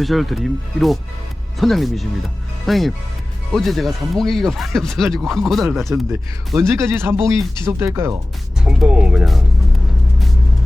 스페셜 드림 1호 선장님이십니다. 선장님 어제 제가 삼봉얘기가 많이 없어가지고 큰 고단을 다쳤는데 언제까지 삼봉이 지속될까요? 삼봉은 그냥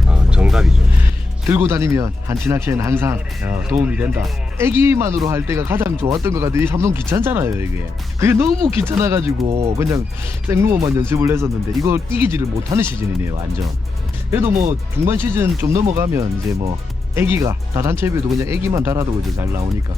아, 정답이죠. 들고 다니면 한치 낚시에는 항상 어, 도움이 된다. 애기만으로 할 때가 가장 좋았던 것 같은데 이 삼동 귀찮잖아요 이게. 그게 너무 귀찮아가지고 그냥 생루어만 연습을 했었는데 이걸 이기지를 못하는 시즌이네요 완전. 그래도 뭐 중반 시즌 좀 넘어가면 이제 뭐 애기가 다단체 비도 그냥 애기만 달아도 이제 잘 나오니까.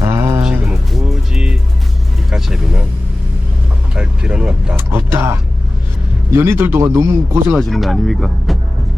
아 지금은 굳이 이카체비는 갈 필요는 없다. 없다. 연이 들 동안 너무 고생하시는 거 아닙니까?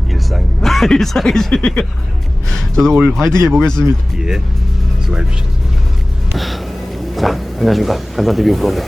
일상입니다. 일상이시니까. 저도 오늘 화이팅 해보겠습니다. 예, 수고해 주셨습니다. 자, 안녕하십니까. 간단TV 프로입니다.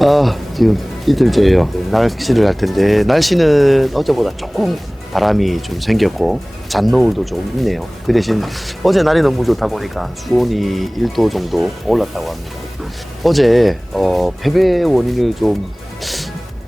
아, 지금 이틀째예요. 날씨를 할 텐데, 날씨는 어제보다 조금 바람이 좀 생겼고, 잔노을도 좀 있네요. 그 대신 어제 날이 너무 좋다 보니까 수온이 1도 정도 올랐다고 합니다. 어제, 어, 패배 원인을 좀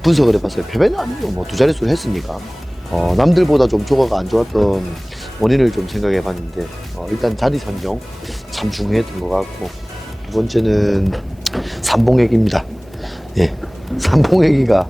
분석을 해봤어요. 패배는 아니죠. 뭐 두 자릿수를 했으니까. 어, 남들보다 좀 조가가 안 좋았던 원인을 좀 생각해 봤는데, 어, 일단 자리 선정 참 중요했던 것 같고, 두 번째는 삼봉액입니다. 예. 삼봉액이가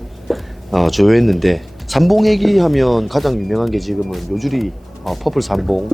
어, 주요했는데, 삼봉액이 하면 가장 유명한 게 지금은 요주리 어, 퍼플 삼봉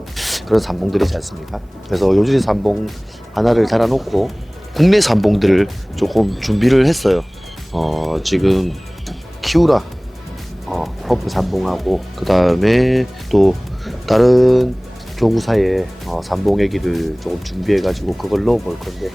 그런 삼봉들이지 않습니까? 그래서 요주리 삼봉 하나를 달아놓고 국내 삼봉들을 조금 준비를 했어요. 어, 지금 키우라 어, 퍼프 삼봉하고 그 다음에 또 다른 조구사에 어, 삼봉 애기를 조금 준비해가지고 그걸 넣어볼 건데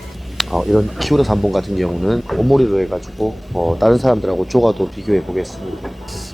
어, 이런 키우라 삼봉 같은 경우는 온몰이로 해가지고 어, 다른 사람들하고 조가도 비교해 보겠습니다.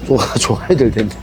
조가 좋아야 될 텐데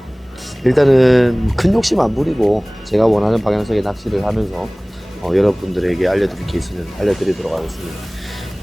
일단은 큰 욕심 안 부리고 제가 원하는 방향성의 낚시를 하면서 어, 여러분들에게 알려드릴 게 있으면 알려드리도록 하겠습니다.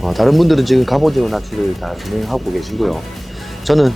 어, 다른 분들은 지금 갑오징어 낚시를 다 진행하고 계시고요. 저는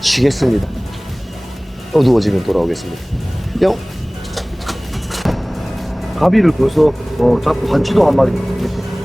쉬겠습니다. 어두워지면 돌아오겠습니다. 뿅! 가비를 벌써 어, 잡고 한치도 한 마리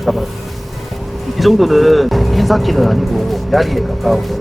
잡아요. 이 정도는 흰사키는 아니고 야리에 가까워서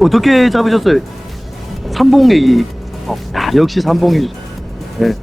어떻게 잡으셨어요? 삼봉액이 어, 야, 역시 삼봉이 네.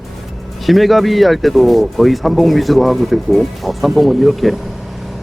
심해가비 할 때도 거의 삼봉 위주로 하고 있고 어, 삼봉은 이렇게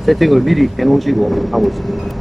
세팅을 미리 해놓으시고 하고 있습니다.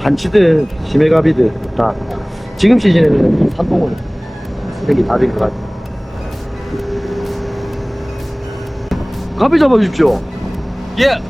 한치든 심해가비든 다 지금 시즌에는 삼봉을 쓰는 게 다른 것 같아요. 가비 잡아주십시오. 예.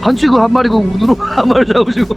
한치 그한 마리고 우드로 한 마리 잡으시고.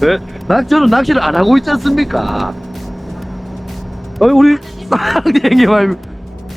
네? 낚시는 낚시를 안 하고 있지 않습니까? 아니, 우리 쌍냉이 말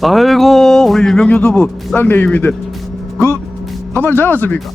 아이고, 우리 유명 유튜브 쌍냉이인데. 그, 한 마리 잡았습니까?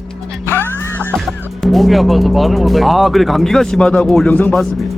목이 아파서 말을 못하겠어. 아, 그래, 감기가 심하다고 영상 봤습니다.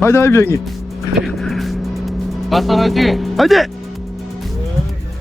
화이팅 하십시오, 형님. 갔다 화이팅! 화이팅!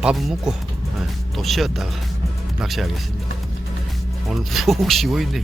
밥은 먹고 또 쉬었다가 낚시하겠습니다. 오늘 푹 쉬고 있네.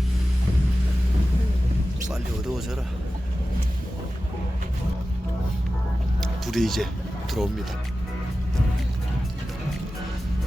빨리 어두워져라. 불이 이제 들어옵니다.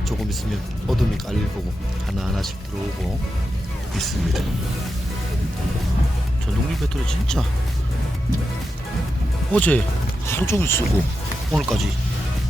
조금 있으면 어둠이 깔릴 거고 하나하나씩 들어오고 있습니다. 전동리 배터리 진짜 어제 하루 종일 쓰고 오늘까지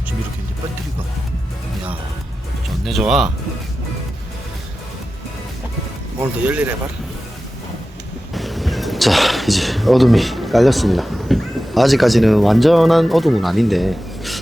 지금 이렇게 이제 배터리가 야 좋네 좋아 오늘도 열일해봐라 자 이제 어둠이 깔렸습니다 아직까지는 완전한 어둠은 아닌데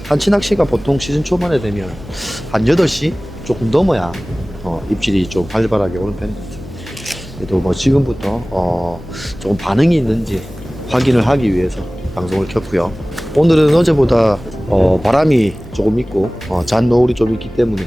한치 낚시가 보통 시즌 초반에 되면 한 8시 조금 넘어야 어, 입질이 좀 활발하게 오는 편입니다 그래도 뭐 지금부터 어, 조금 반응이 있는지 확인을 하기 위해서 방송을 켰고요. 오늘은 어제보다 어, 바람이 조금 있고 어, 잔 노을이 좀 있기 때문에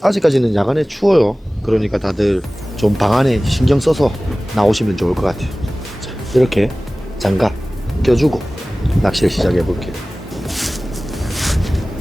아직까지는 야간에 추워요. 그러니까 다들 좀 방 안에 신경 써서 나오시면 좋을 것 같아요. 자, 이렇게 장갑 껴주고 낚시를 시작해 볼게요.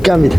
깝니다.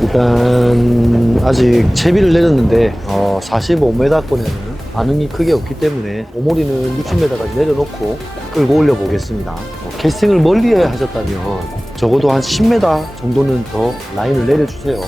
일단 아직 채비를 내렸는데 어, 45m권에는 반응이 크게 없기 때문에 오모리는 60m까지 내려놓고 끌고 올려 보겠습니다. 어, 캐스팅을 멀리 하셨다면 적어도 한 10m 정도는 더 라인을 내려주세요.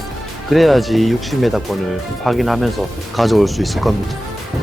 그래야지 60m권을 확인하면서 가져올 수 있을 겁니다.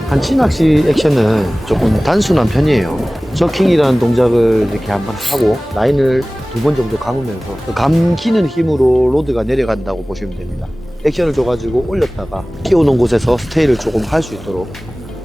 한치 낚시 액션은 조금 단순한 편이에요. 저킹이라는 동작을 이렇게 한번 하고 라인을 두 번 정도 감으면서 그 감기는 힘으로 로드가 내려간다고 보시면 됩니다. 액션을 줘가지고 올렸다가 끼워놓은 곳에서 스테이를 조금 할 수 있도록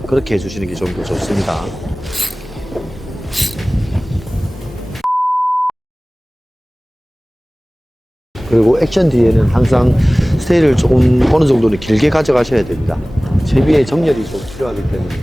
그렇게 해주시는 게 좀 더 좋습니다. 그리고 액션 뒤에는 항상 스테이를 조금 어느 정도는 길게 가져가셔야 됩니다. 제비의 정렬이 좀 필요하기 때문에.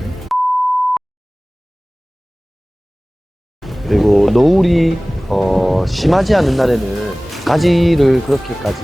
그리고 노을이 어, 심하지 않은 날에는 가지를 그렇게까지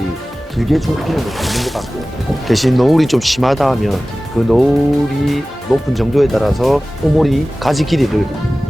길게 줄 필요는 없는 것 같고 대신 노을이 좀 심하다 하면 그 노을이 높은 정도에 따라서 오모리 가지 길이를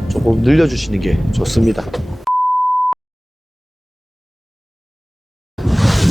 조금 늘려주시는 게 좋습니다.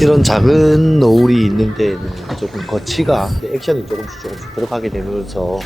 이런 작은 노을이 있는 데에는 조금 거치가 액션이 조금씩 조금씩 들어가게 되면서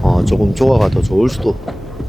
어, 조금 조화가 더 좋을 수도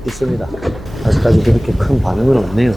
있습니다. 아직까지 그렇게 큰 반응은 없네요.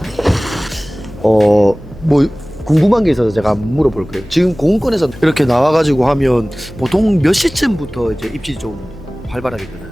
어, 뭐 궁금한 게 있어서 제가 물어볼 거예요. 지금 공원권에서 이렇게 나와가지고 하면 보통 몇 시쯤부터 이제 입질이 좀 활발하게 되나요?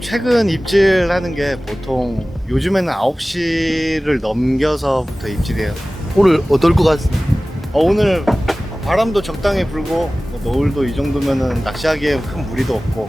최근 입질하는 게 보통 요즘에는 9시를 넘겨서부터 입질해요. 오늘 어떨 것 같습니다. 어, 오늘 바람도 적당히 불고 뭐 노을도 이 정도면은 낚시하기에 큰 무리도 없고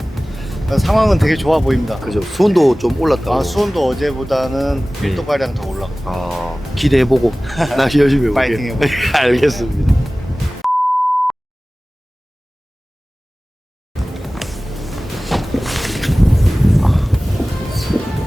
상황은 되게 좋아 보입니다. 그죠? 수온도 좀 올랐다고. 아, 수온도 어제보다는 네. 1도 가량 더 올랐고. 아, 기대해보고 낚시 열심히 해볼게요. 파이팅 해볼게요. 알겠습니다.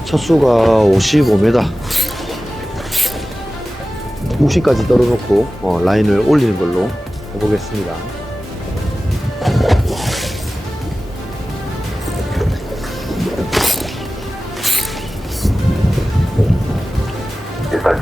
첫 수가 55m. 60까지 떨어놓고 어, 라인을 올리는 걸로 해보겠습니다.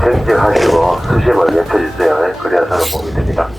쟁쟁하시고 수심을 높여주세요. 그래야 저는 몸이 됩니다.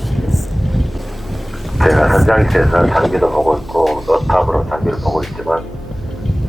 제가 선장실에서 장비도 보고 있고 너탑으로 장비를 보고 있지만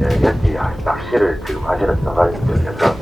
예, 여기 낚시를 지금 하시는 선장님들께서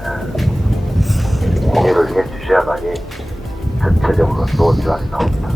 예, 공유를 해주셔야만이 전체적으로 좋은 조합이 나옵니다.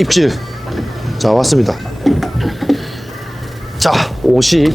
입질. 자, 왔습니다. 자, 50.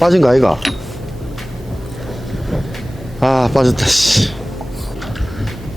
빠진 거 아이가? 아, 빠졌다, 씨.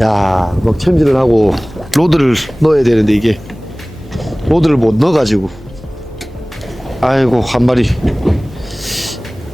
야, 막 챔질을 하고, 로드를 넣어야 되는데, 이게, 로드를 못 넣어가지고. 아이고, 한 마리.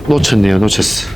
놓쳤네요, 놓쳤어.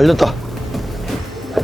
달렸다.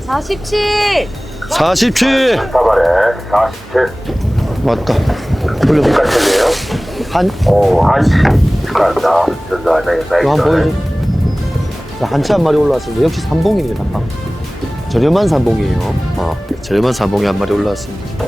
47! 47! 사발에 47 맞다. 올려. 까칠이에요. 한, 오, 한시 축하합니다. 전자 나이 이거 한번 보여줘. 자, 한치 한 마리 올라왔습니다. 역시 삼봉입니다, 삼봉. 저렴한 삼봉이에요. 어, 저렴한 삼봉이 한 마리 올라왔습니다.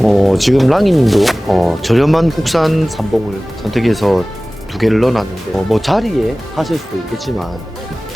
어, 지금 랑이님도 어, 저렴한 국산 삼봉을 선택해서 두 개를 넣어놨는데, 어, 뭐 자리에 하실 수도 있겠지만,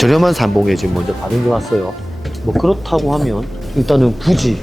저렴한 삼봉에 지금 먼저 반응이 왔어요. 뭐 그렇다고 하면, 일단은 굳이,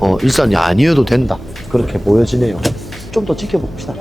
어, 일산이 아니어도 된다. 그렇게 보여지네요. 좀 더 지켜봅시다.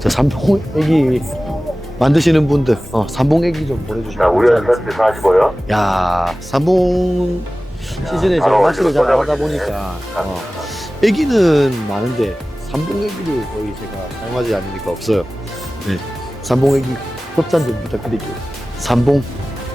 자, 삼봉 애기 만드시는 분들, 어, 삼봉 애기 좀 자, 보내주시면 우연 감사하겠습니다. 선지 45요. 야, 삼봉 시즌에 제가 낚시를 잘 꽂아버리네. 나가다 보니까, 어, 애기는 많은데, 삼봉 애기를 거의 제가 사용하지 않으니까 없어요. 네. 삼봉 애기 협찬 좀 부탁드릴게요. 삼봉,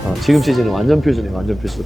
어, 지금 시즌은 완전 필수네, 완전 필수.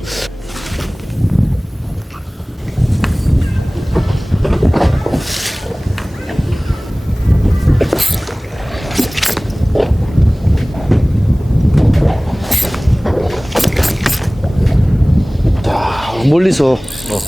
멀리서 어,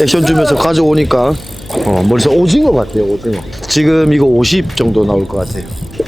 액션 주면서 가져오니까 어, 멀리서 오징어 같아요 오징어 지금 이거 50 정도 나올 것 같아요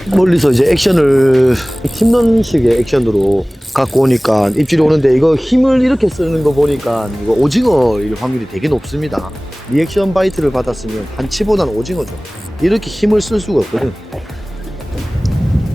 멀리서 이제 액션을 팀런식의 액션으로 갖고 오니까 입질이 오는데 이거 힘을 이렇게 쓰는 거 보니까 이거 오징어일 확률이 되게 높습니다. 리액션 바이트를 받았으면 한치보다는 오징어죠. 이렇게 힘을 쓸 수가 없거든.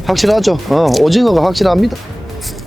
확실하죠? 어, 오징어가 확실합니다.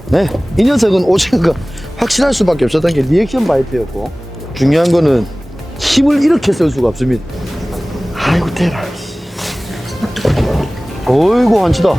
네, 이 녀석은 오징어가 확실할 수밖에 없었던 게 리액션 바이트였고 중요한 거는 힘을 이렇게 쓸 수가 없습니다. 아이고 대라. 어이구 한치다.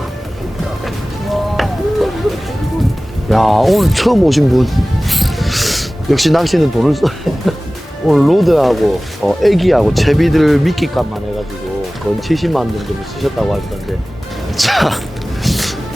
야 오늘 처음 오신 분 역시 낚시는 돈을 써. 오늘 로드하고 어, 애기하고 채비들 미끼값만 해가지고 건 70만 원 정도를 쓰셨다고 하시던데 자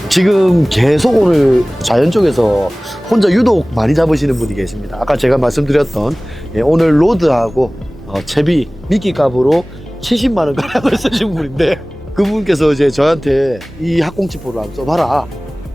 지금 계속 오늘 자연 쪽에서 혼자 유독 많이 잡으시는 분이 계십니다. 아까 제가 말씀드렸던 예, 오늘 로드하고 어, 채비 미끼 값으로 70만 원 가량을 쓰신 분인데 그분께서 이제 저한테 이 학공치포를 한번 써봐라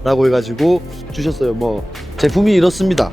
라고 해가지고 주셨어요. 뭐 제품이 이렇습니다.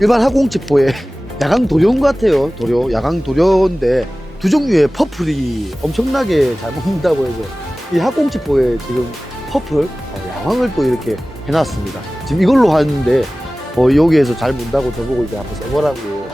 일반 학공치포에 야광 도료인 것 같아요. 도료 야광 도료인데 두 종류의 퍼플이 엄청나게 잘 먹는다고 해서 이 학공치포에 지금 퍼플 어, 야광을 또 이렇게 해놨습니다. 지금 이걸로 하는데 어, 여기에서 잘 문다고 저보고 이제 한번 써보라고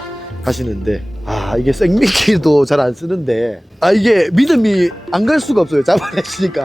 하시는데 아 이게 생미끼도 잘 안 쓰는데 아 이게 믿음이 안 갈 수가 없어요. 잡아내시니까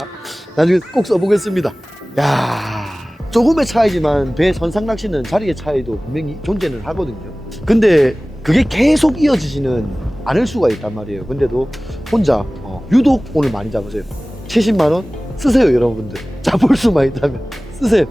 나중에 꼭 써보겠습니다. 야 조금의 차이지만 배 선상 낚시는 자리의 차이도 분명히 존재는 하거든요. 근데 그게 계속 이어지지는 않을 수가 있단 말이에요. 근데도 혼자 어, 유독 오늘 많이 잡으세요. 70만 원 쓰세요, 여러분들. 잡을 수만 있다면 쓰세요.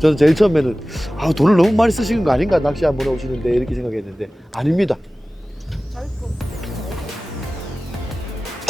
저는 제일 처음에는 아 돈을 너무 많이 쓰시는 거 아닌가 낚시 한번 오시는데 이렇게 생각했는데 아닙니다.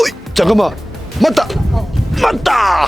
어이 잠깐만 맞다 맞다.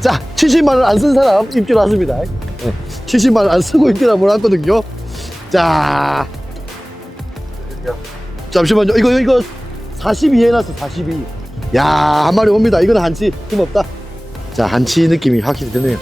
자 70만 원 안 쓴 사람 입질 왔습니다. 네, 70만 원 안 쓰고 입질 한번 왔거든요. 자 잠시만요. 이거 이거 42 해놨어 42. 야한 마리 옵니다. 이거는 한치 힘없다. 자 한치 느낌이 확실히 드네요.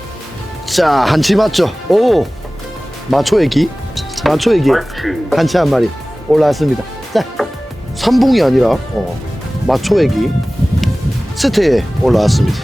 자 한치 맞죠? 오 마초의 기 마초의 기 한치 한 마리 올라왔습니다. 자 삼봉이 아니라 어, 마초의 기 스테에 올라왔습니다.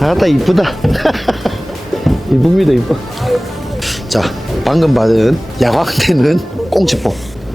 아따 이쁘다. 이쁩니다 이뻐. 자 방금 받은 야광되는 꽁치포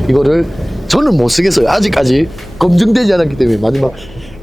이거를 저는 못 쓰겠어요 아직까지 검증되지 않았기 때문에 마지막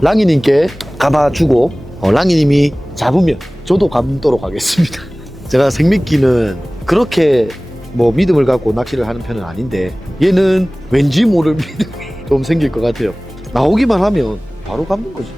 랑이님께 가봐주고 어, 랑이님이 잡으면 저도 감도록 하겠습니다 제가 생미끼는 그렇게 뭐 믿음을 갖고 낚시를 하는 편은 아닌데 얘는 왠지 모를 믿음이 좀 생길 것 같아요 나오기만 하면 바로 감는 거죠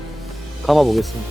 감아보겠습니다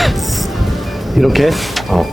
이렇게 어,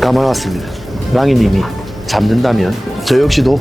감아놨습니다. 랑이님이 잡는다면 저 역시도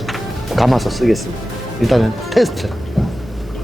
감아서 쓰겠습니다. 일단은 테스트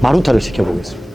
마루타를 시켜보겠습니다.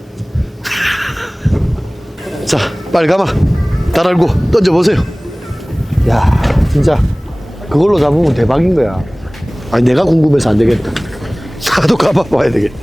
자, 빨리 감아. 달알고 던져보세요. 야, 진짜 그걸로 잡으면 대박인 거야. 아니 내가 궁금해서 안 되겠다. 나도 감아봐야 되겠다.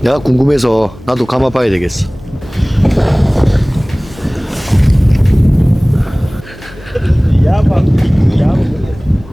내가 궁금해서 나도 감아봐야 되겠어.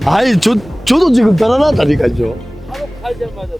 아이 저 저도 지금 달아놨다니까요. 팔자마자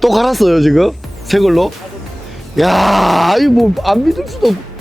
또 갈았어요 지금 새 걸로. 야, 이거 뭐안 믿을 수도 없고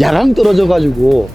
야광 떨어져 가지고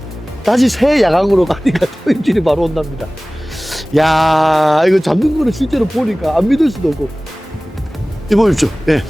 다시 새 야광으로 가니까 또 입질이 바로 온답니다. 야, 이거 잡는 거를 실제로 보니까 안 믿을 수도 없고. 이거 보십시오. 예.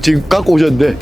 지금 갖고 오셨는데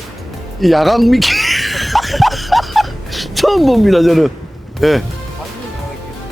이 야광 미끼 처음 봅니다 저는. 예.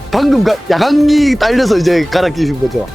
방금 가, 야광이 딸려서 이제 갈아 끼신 거죠.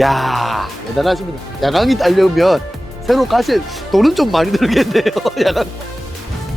야 대단하십니다. 야광이 딸려면 새로 가실 돈은 좀 많이 들겠네요. 야광.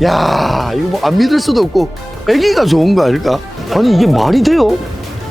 야 이거 뭐 안 믿을 수도 없고 애기가 좋은 거 아닐까? 아니 이게 말이 돼요?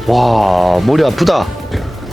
와 머리 아프다.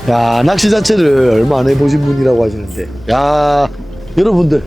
야 낚시 자체를 얼마 안 해보신 분이라고 하시는데 야 여러분들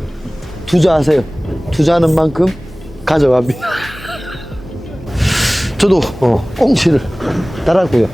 투자하세요. 투자하는 만큼 가져갑니다. 저도 어, 꽁치를 달았고요.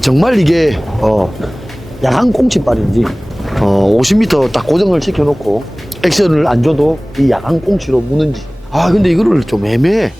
정말 이게 어, 야간 꽁치발인지 어, 50m 딱 고정을 시켜놓고 액션을 안 줘도 이 야간 꽁치로 무는지 아 근데 이거를 좀 애매해.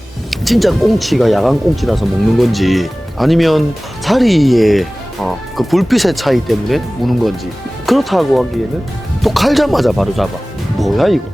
진짜 꽁치가 야간 꽁치라서 먹는 건지 아니면 자리에 어, 그 불빛의 차이 때문에 우는 건지. 그렇다고 하기에는 또 칼자마자 바로 잡아. 뭐야 이거?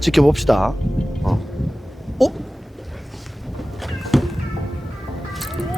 지켜봅시다. 어? 어?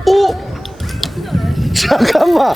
어? 잠깐만!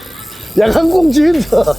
야간 꽁치 힘들어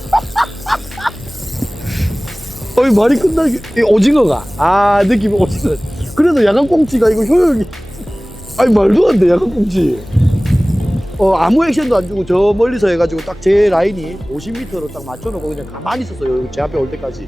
어이 말이 끝나게 이 오징어가. 아 느낌이 오징어. 그래도 야간 꽁치가 이거 효용이 아니 말도 안 돼 야간 꽁치. 어 아무 액션도 안 주고 저 멀리서 해가지고 딱 제 라인이 50m로 딱 맞춰놓고 그냥 가만히 있었어요. 제 앞에 올 때까지.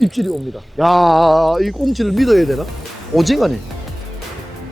입질이 옵니다. 야 이 꽁치를 믿어야 되나? 오징어네.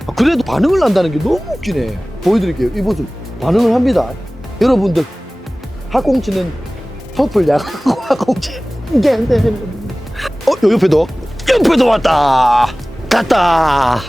아, 그래도 반응을 한다는 게 너무 웃기네. 보여드릴게요 이 모습. 반응을 합니다. 여러분들 학꽁치는 퍼플 야간 학꽁치. 이게 안 돼. 어, 요 옆에도? 옆에도 왔다. 갔다.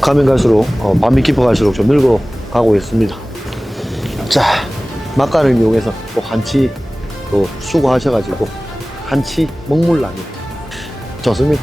가면 갈수록 어, 밤이 깊어갈수록 좀 늙어 가고 있습니다. 자, 막간을 이용해서 또 한치 또 수고하셔가지고 한치 먹물라니 좋습니다.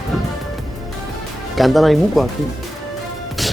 간단하게 묵고 왔습니다.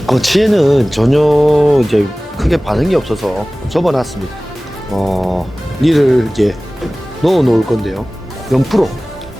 거치에는 전혀 이제 크게 반응이 없어서 접어놨습니다. 어, 리를 이제 넣어 놓을 건데요. 연프로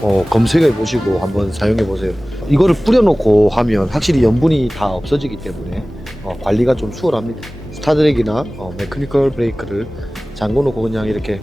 어, 검색해 보시고 한번 사용해 보세요. 이거를 뿌려놓고 하면 확실히 염분이 다 없어지기 때문에 어, 관리가 좀 수월합니다. 스타드랙이나 어, 메커니컬 브레이크를 잠궈 놓고 그냥 이렇게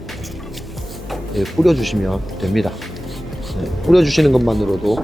예, 뿌려주시면 됩니다. 네, 뿌려주시는 것만으로도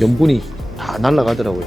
염분이 다 날아가더라고요.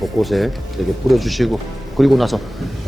곳곳에 이렇게 뿌려주시고 그리고 나서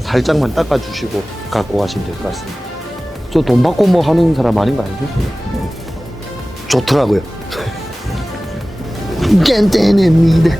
살짝만 닦아주시고 갖고 가시면 될 것 같습니다. 저 돈 받고 뭐 하는 사람 아닌 거 아니죠? 좋더라고요. 깐깐합니다.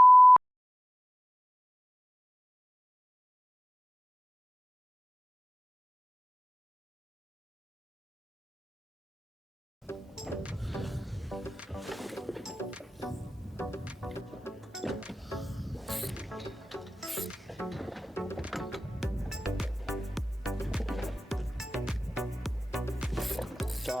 자,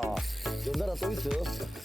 연달아 또 있어. 어?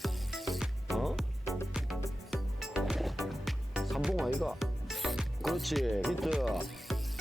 그렇지, 히트.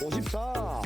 54.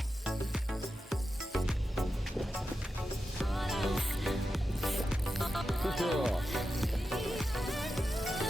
히트.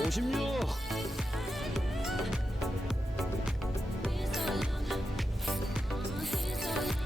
56.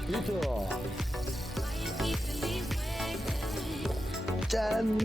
히트. 짠!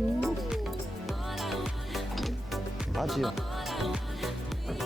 아지요.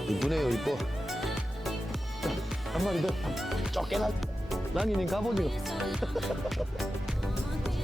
이쁘네요, 이뻐. 자, 한 마리 더. 쫓겨나. 낭이님 갑오징어.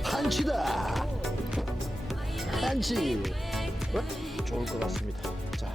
한치다! 한치! 어? 좋을 것 같습니다. 자,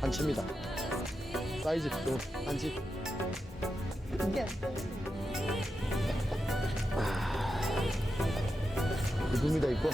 한치입니다. 사이즈 좋은 한치. 아, 이쁩니다, 이뻐.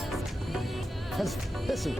했어. 스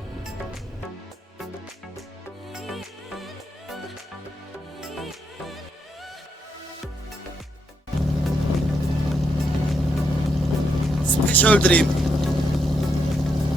페셜 드림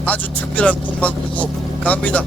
아주 특별한 꿈만 꾸고 갑니다.